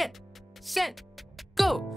get, set, go.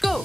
go!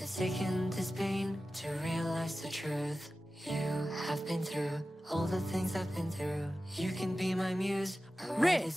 It's taken this pain to realize the truth. You have been through all the things I've been through. You can be my muse Ready,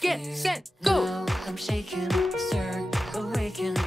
get, set, go! Now I'm shaken, sir, awakened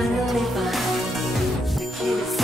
finally find the key